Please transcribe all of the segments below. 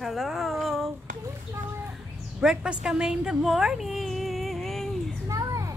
Hello! Breakfast kami in the morning! Smell it.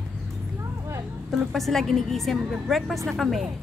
Smell it. Tulog pa sila, ginigising. Magbe-breakfast na kami.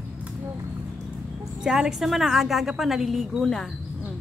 Si Alex naman, ang aga-aga pa, naliligo na. Mm.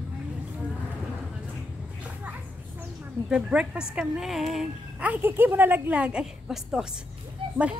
Magbe-breakfast kami. Ay, kiki mo nalaglag. Ay, bastos. Mal.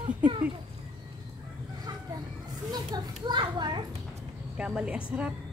Kamali, ang sarap.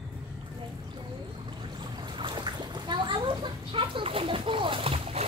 Now I will put petals in the pool.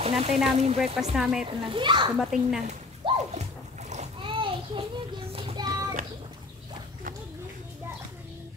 Inantay namin yung breakfast namin. Ito na, dumating na. Woo! Hey, can you give me that? Can you give me that, please?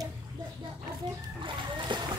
The, the, the other flower.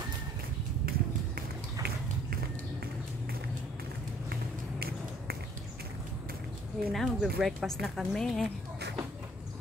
Ayun na, magbe-breakfast na kami.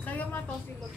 Sa'yo nga to, silog.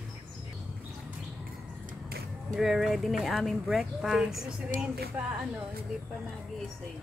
Nire-ready na yung aming breakfast. Kasi rin, hindi pa, ano, hindi pa nagising.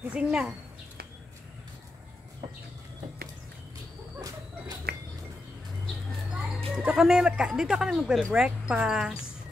Gising na. Dito kami magka- dito kami magbe-breakfast.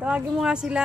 Tawagin mo nga sila.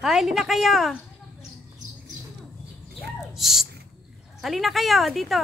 Hi, halina kayo. Shh! Halina kayo, dito.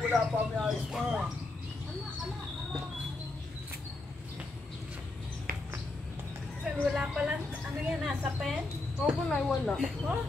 Wala pa lang, ano yan, nasa pen? Oo, wala, wala. Oh,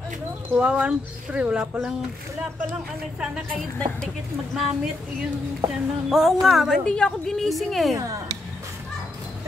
ano? Kuwawan, pre, wala pa lang. Wala pa lang, ano, sana kayo nagdikit magmamit yung, ano, Oo nga, hindi niya ako ginising eh.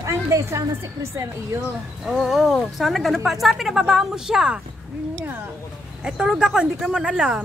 Ah, hindi, sana si Crisel iyo. Oo, sana ganun pa. Sabi na baba mo siya. Yun nga. Eh, tulog ako, hindi ko naman alam.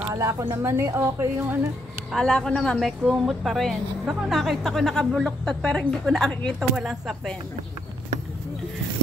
Akala ko naman eh, okay yung ano. Akala ko naman may kumot pa rin. Baka nakita ko nakabuloktot pero hindi ko nakikita walang sapin.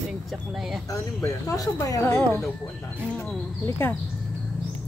yung tsak na yan. Anim ba yan? Kaso ba yan? Oo. Dami. Mm. Halika.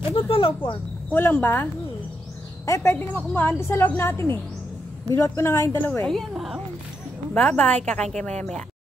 Eh, ba't wala po? Kulang ba? Hmm. Eh, pwede naman kumain doon sa loob natin eh. Binuhat ko na nga yung dalawa eh. Ayan na. Oh. Bye-bye, kakain kayo maya-maya.